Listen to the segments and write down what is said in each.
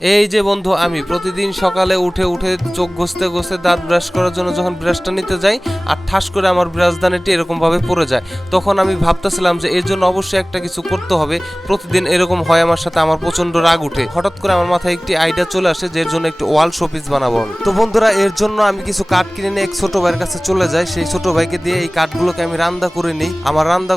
এই যে বন্ধু, আমি প্রতিদিন সকালে উঠে উঠে চোখ ঘষতে ঘষতে দাঁত ব্রাশ করার জন্য যখন ব্রাশটা নিতে যাই আর ঠাস করে আমার ব্রাশ দানেটি এরকম পড়ে যায়, তখন আমি ভাবতেছিলাম যে এর জন্য অবশ্যই একটা কিছু করতে হবে। প্রতিদিন এরকম হয় আমার সাথে আমার প্রচণ্ড রাগ উঠে। হঠাৎ করে আমার মাথায় একটি আইডিয়া চলে আসে যে এর জন্য একটি ওয়াল শোপিস বানাবো আমি। তো বন্ধুরা, এর জন্য আমি কিছু কাঠ কিনে নিয়ে এক ছোট ভাইয়ের কাছে চলে যাই। সেই ছোট ভাইকে দিয়ে এই কাঠগুলোকে আমি রান্না করে নিই। আমার রান্না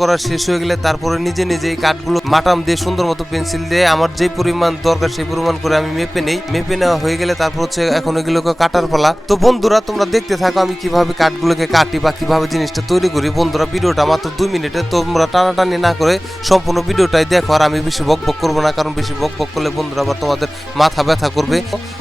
করা শেষ হয়ে গেলে তারপরে নিজে নিজে এই কাঠগুলো মাটাম দিয়ে সুন্দর মতো পেন্সিল দিয়ে আমার যে পরিমাণ দরকার সেই পরিমাণ করে আমি মেপে নেই। মেপে নেওয়া হয়ে গেলে তারপর হচ্ছে এখন এগুলোকে কাটার পালা। তো বন্ধুরা, তোমরা দেখতে থাকো আমি কীভাবে কাঠগুলোকে কাটি বা কীভাবে জিনিসটা তৈরি করি। বন্ধুরা, ভিডিওটা মাত্র দুই মিনিটে। তোমরা টানাটানি না করে সম্পূর্ণ ভিডিওটাই দেখো আর আমি বেশি বক বক করব না, কারণ বেশি বক বক করলে বন্ধুরা আবার তোমাদের মাথা ব্যথা করবে।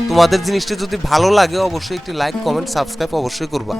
তোমাদের জিনিসটা যদি ভালো লাগে, অবশ্যই একটি লাইক কমেন্ট সাবস্ক্রাইব অবশ্যই করবা।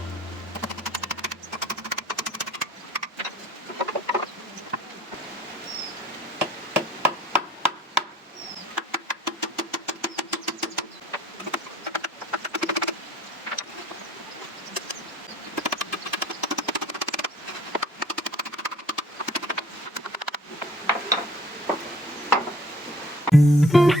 Mm-hmm.